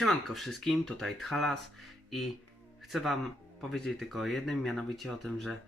Siemanko wszystkim, tutaj Thalas i chcę wam powiedzieć tylko o jednym, mianowicie o tym, że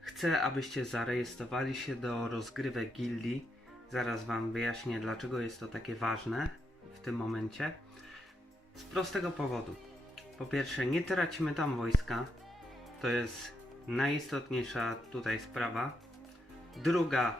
chcę, abyście zarejestrowali się do rozgrywek gildii. Zaraz wam wyjaśnię, dlaczego jest to takie ważne w tym momencie. Z prostego powodu. Po pierwsze, nie tracimy tam wojska. To jest najistotniejsza tutaj sprawa. Druga,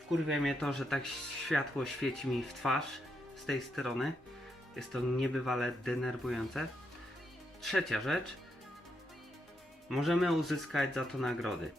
wkurwia mnie to, że tak światło świeci mi w twarz z tej strony. Jest to niebywale denerwujące. Trzecia rzecz. Możemy uzyskać za to nagrody.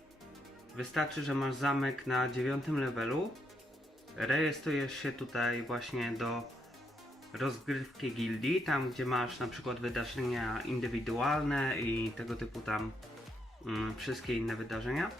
Wystarczy, że masz zamek na dziewiątym levelu. Rejestrujesz się tutaj właśnie do rozgrywki gildii, tam gdzie masz na przykład wydarzenia indywidualne i tego typu tam mm, wszystkie inne wydarzenia.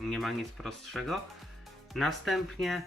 Nie ma nic prostszego. Następnie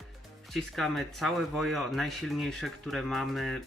wciskamy całe wojo najsilniejsze, które mamy.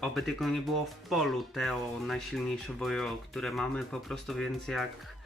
Oby tylko nie było w polu te o najsilniejsze wojo, które mamy po prostu, więc jak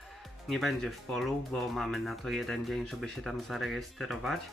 nie będzie w polu, bo mamy na to jeden dzień, żeby się tam zarejestrować.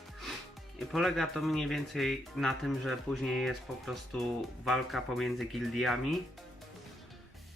I polega to mniej więcej na tym, że później jest po prostu walka pomiędzy gildiami,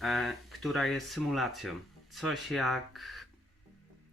e, która jest symulacją. Coś jak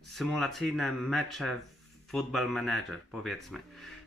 symulacyjne mecze w Football Manager, powiedzmy.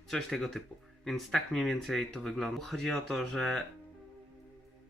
Coś tego typu. Więc tak mniej więcej to wygląda. Chodzi o to, że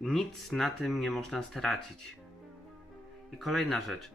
nic na tym nie można stracić. I kolejna rzecz,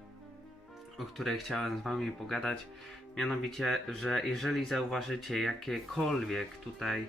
o której chciałem z Wami pogadać, mianowicie, że jeżeli zauważycie jakiekolwiek tutaj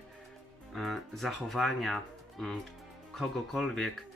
e, zachowania mm, kogokolwiek,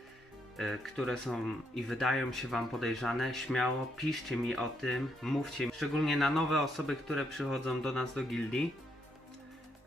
które są i wydają się Wam podejrzane, śmiało piszcie mi o tym, mówcie szczególnie na nowe osoby, które przychodzą do nas do gildii.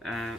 E,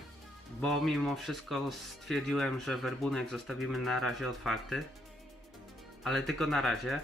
bo mimo wszystko stwierdziłem, że werbunek zostawimy na razie otwarty, ale tylko na razie.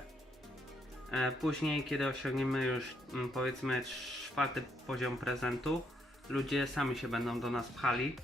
E, Później, kiedy osiągniemy już mm, powiedzmy czwarty poziom prezentu, ludzie sami się będą do nas pchali.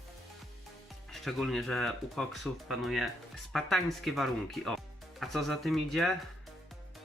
Szczególnie, że u koksów panuje spartańskie warunki. O. A co za tym idzie?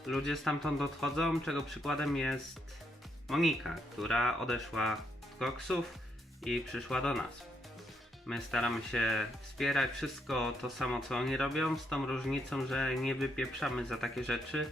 Ludzie stamtąd odchodzą, czego przykładem jest Monika, która odeszła od koksów i przyszła do nas. My staramy się wspierać wszystko to samo, co oni robią, z tą różnicą, że nie wypieprzamy za takie rzeczy.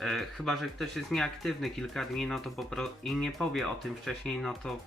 E, chyba, że ktoś jest nieaktywny kilka dni, no to po pro... i nie powie o tym wcześniej, no to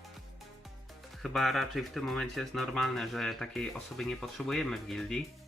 chyba raczej w tym momencie jest normalne, że takiej osoby nie potrzebujemy w gildii.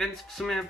Więc w sumie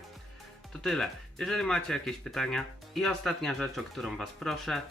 to tyle. Jeżeli macie jakieś pytania i ostatnia rzecz, o którą Was proszę,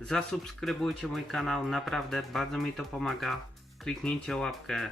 zasubskrybujcie mój kanał, naprawdę bardzo mi to pomaga. Kliknijcie łapkę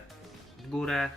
w górę.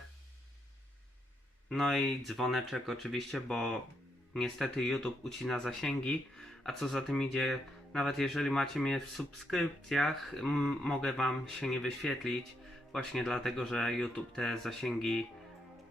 No i dzwoneczek oczywiście, bo niestety YouTube ucina zasięgi, a co za tym idzie, nawet jeżeli macie mnie w subskrypcjach, mogę Wam się nie wyświetlić, właśnie dlatego, że YouTube te zasięgi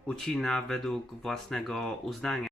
ucina według własnego uznania.